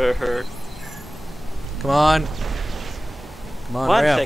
Her. Come on. Come on, One up.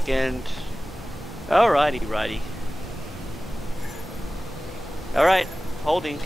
Alrighty, righty. Alright, holding.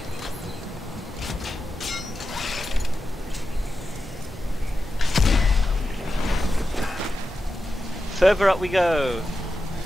Further up we go.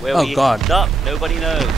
Where Oh, we God. stop, nobody knows.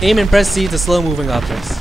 Aim and press C to slow moving objects.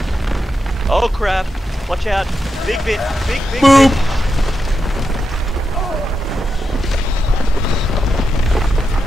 Oh crap! Watch out! Big bit! Big, big Boop! bit!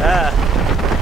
Ah!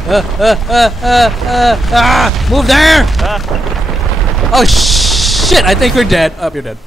Uh, uh, uh, uh, uh, ah! Move there! Ah! Oh shit! I think we're dead. Oh, you're dead.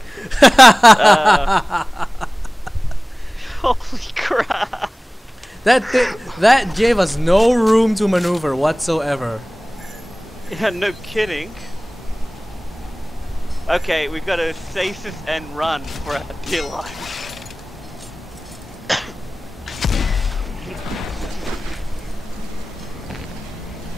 Uh, holy crap! That thi- that gave us no room to maneuver whatsoever. Yeah, no kidding. Okay, we've got to stasis and run for our dear life.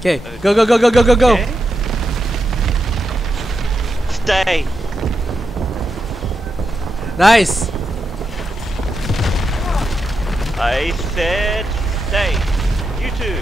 Okay, go go go go go go go. Okay. Stay. Nice. I said stay. You too.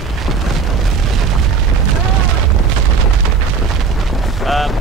Um,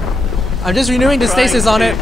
I'm just renewing the stasis on it.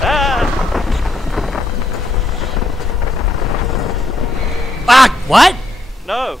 Ah! Ah! What? No.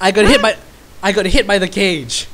I got hit by I got hit by the cage.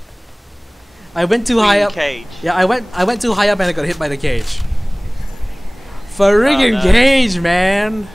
I went too high Queen up. Cage. Yeah, I went I went too high up and I got hit by the cage. Friggin' Oh, no. cage, man.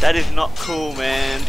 That is not cool, man.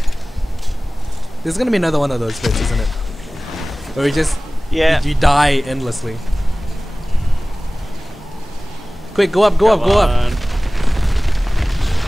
There's gonna be another one of those bits, isn't it? Where we just Yeah. you, you die endlessly. Quick, go up, go up, Come go up.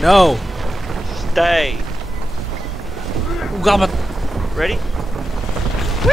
No. Stay. Go up. Ready? Woo!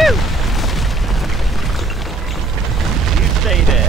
You stay there.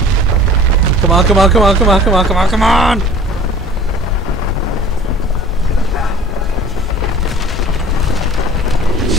Come on, come on, come on, come on, come on, come on, come on.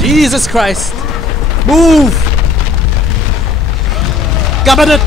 Jesus Christ. Move. Got it.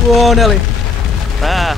Whoa, Nelly. Ah.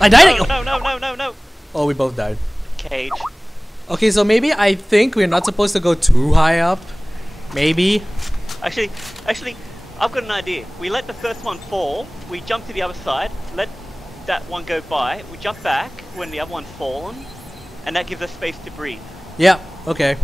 I died. No, no, no, no, no, no. Oh, we both died. Cage. Okay, so maybe I think we're not supposed to go too high up. Maybe. Actually, actually, I've got an idea. We let the first one fall. We jump to the other side. Let that one go by. We jump back when the other one's fallen, and that gives us space to breathe. Yeah, okay.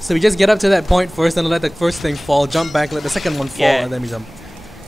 So we just get up to that point first and let the first thing fall, jump back, let the second one fall, Yeah. and then we jump.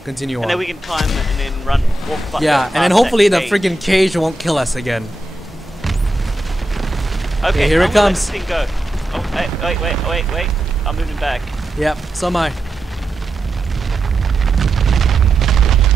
Continue And on. And then we can time it and then run, walk back. yeah, and then hopefully the cage. freaking cage won't kill us again. Okay, here it I'm let comes. thing go. Oh, wait, wait, wait, wait, wait. I'm moving back. Yep, so am I.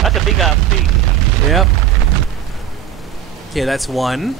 That's a big ass piece. Yep. Okay, that's one.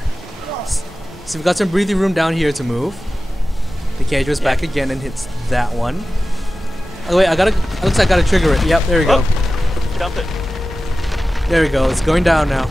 So we've got some breathing room down here to move. The cage was back again and hits that one. Oh wait, I gotta. It looks like I gotta trigger it. Yep, there we go. Oh. Jump it. There we go. It's going down now.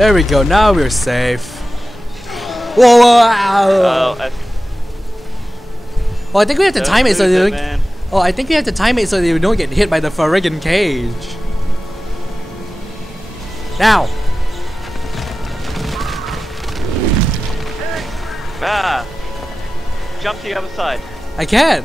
There we go. Now we're safe. Whoa! whoa Oh, that's oh, I think we have to time it so they Don't don't. lose man. Oh, I think we have to time it so they don't get hit by the friggin' cage. Now. Ah. Jump to the other side. I can't.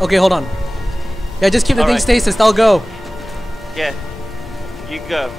Okay, hold on. Yeah, just keep the thing Alright. stasis. I'll go. Yeah. You go.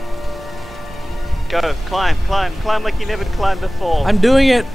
Go. Climb, climb, climb like you never climbed before. I'm doing it.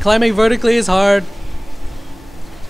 Climbing vertically is hard.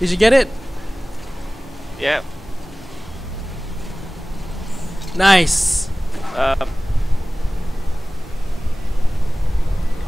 Did you get it? yeah. Nice. Um,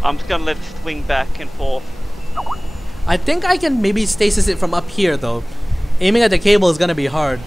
I'm just gonna let it swing back and forth. I think I can maybe stasis it from up here though. Aiming at the cable is gonna be hard.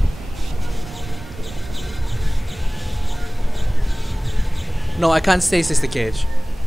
No, I can't stasis the cage.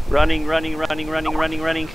Running, running, running, running, running, running.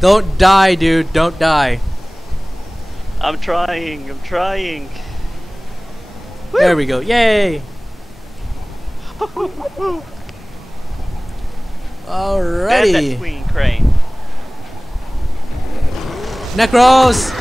Don't die, dude. Don't die. I'm trying, I'm trying. There we go. Yay! There's that Alrighty. swinging crane. Necros!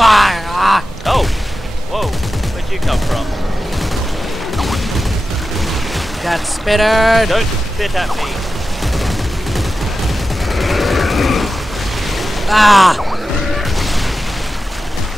Ah, ah. Oh! Whoa! Where'd you come from? Got spitter! Don't spit at me. Ah!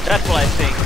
That's what I think.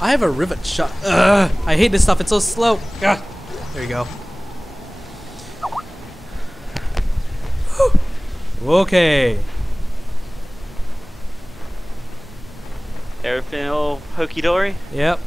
I have a rivet shot. Ugh, I hate this stuff. It's so slow. Ugh. There you go. okay. Everything all hokey dory? Yep.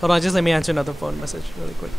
Hold on, just let me answer another phone message really quick.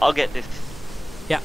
I'll get this. Yeah.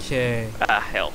Okay. Ah, hell.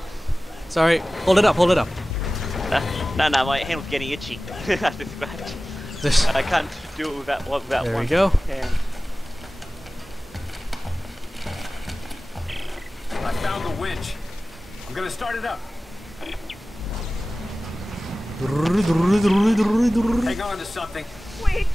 Sorry. Hold it up. Hold it up. No, no, my hand was getting itchy after scratch. This- I can't do it without, without There we one go. hand. I found the winch. I'm gonna start it up. Hang on to something. Wait!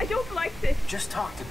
I don't like this. Just talk to me.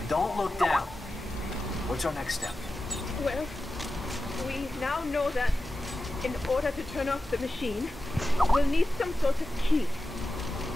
And don't look down. What's our next step? Well, we now know that in order to turn off the machine, we'll need some sort of key.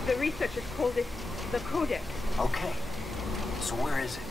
The researchers call this the codex. Okay. So where is it?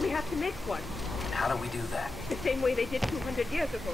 We have to make one, And how do we do that? the same way they did 200 years ago.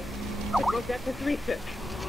With Rosetta's research.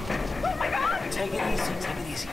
Oh my god! Take it easy, take it easy.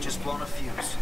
Just blown a fuse.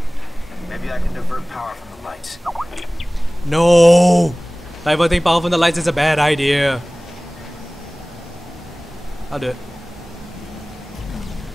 Maybe I can divert power from the lights. No! Diverting power from the lights is a bad idea. I'll do it.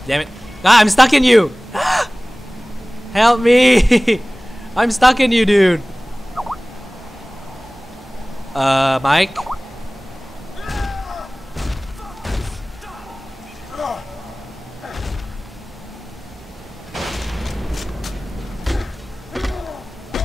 Damn it. I'm stuck in you! Help me! I'm stuck in you, dude. Uh, Mike?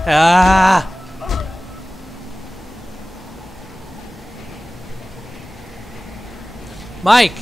Ah! Mike!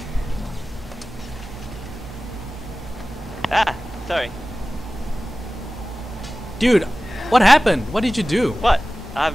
Ah, sorry. Dude, what happened? What did you do? What? I'm.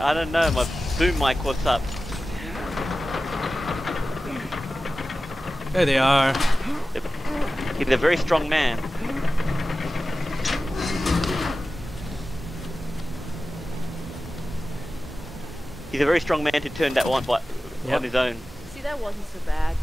I don't know. My boom mic was up. There they are. He's a very strong man. He's a very strong man to turn that one by, Yep. on his own. See, that wasn't so bad.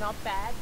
Not bad.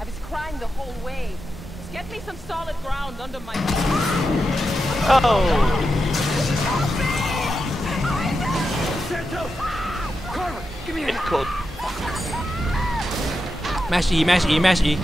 I was crying the whole way. Just get me some solid ground under my feet. Oh! Mash E, mash E, mash E. It's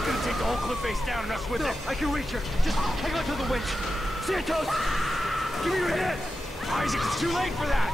gonna take the whole cliff face down and us with it. I can reach her. Just hang on to the winch. Santos! Give me your hand! Isaac, it's too late for that!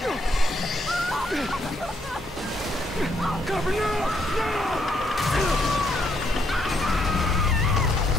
Take it! Cover no!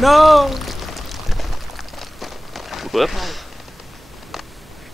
No! No! Whoops.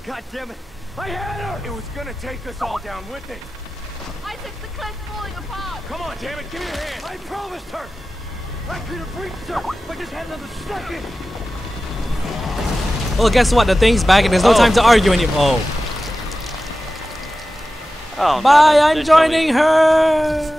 God damn it! I had her! It was gonna take us all down with it. Isaac, the cliff's falling apart. Come on, damn it, give me your hand! I promised her! I could have reached her if I just had another second! Well, guess what? The thing's back and there's no Oh. time to argue anymore. Oh. Oh, Bye, no, I'm don't tell me. joining her!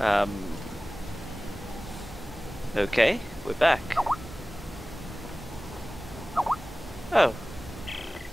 Um. Okay, we're back. Oh.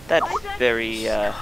That's Isaac? very, uh.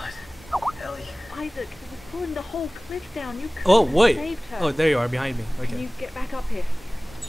Ellie. Isaac, it was pulling the whole cliff down. You Oh, wait. saved her. Oh, there you are behind me. Okay. Can you get back up here?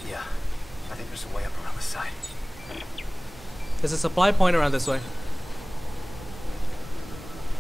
Yeah, I think there's a way up around the side. There's a supply point around this way.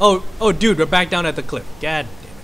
Oh, oh, dude, we're back down at the cliff. God damn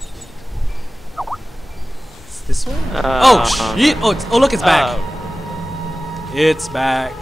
it. It's this way? oh, Uh, shit! Oh, oh, look, it's back. oh, It's back.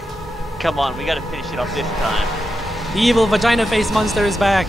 come on, we gotta finish it off this time. The evil vagina face monster is back.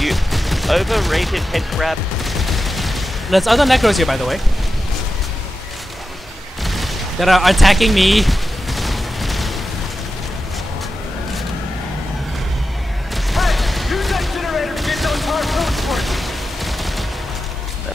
You overrated head crab. There's other necros here, by the way. That are attacking me.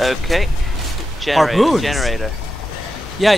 Okay. Generator. Harpoons? Generator. Yeah.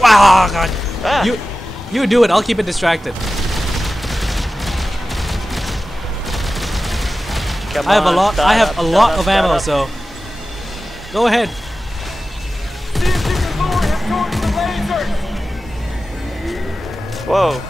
Wow, God. Ah. You, you do it. I'll keep it distracted. Come I have a lot. I have up, a lot up, of ammo, up. so go ahead. See if you can lure him towards the lasers. Whoa.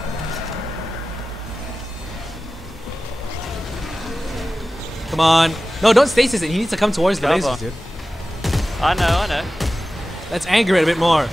Come on. No, don't stasis it. He needs to come towards the Cover. lasers, dude. I know, I know. Let's anger it a bit more.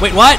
Wait, what?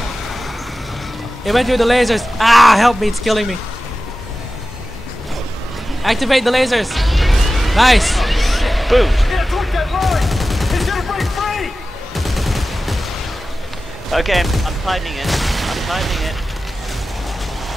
It went through the lasers. Ah, help me. It's killing me. Activate the lasers. Nice. Boom. Get towards that line. He's gonna break free. Okay, I'm, I'm tightening it. I'm tightening it.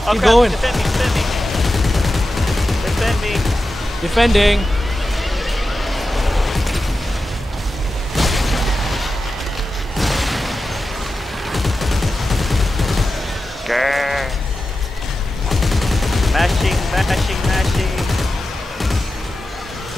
Oh, Keep crap. going. Defend me, defend me. Defend me. Defending.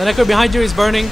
The necro behind you is burning.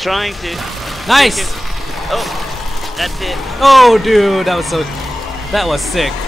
Trying to. Nice. Oh, that's it. Oh, dude, that was so. That was sick.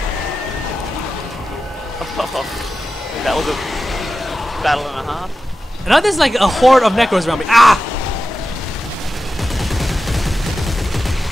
that was a battle and a half. And now there's like a horde of necros around me. Ah!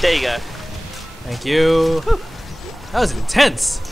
There you go. Thank you. That was intense.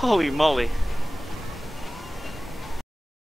Holy moly.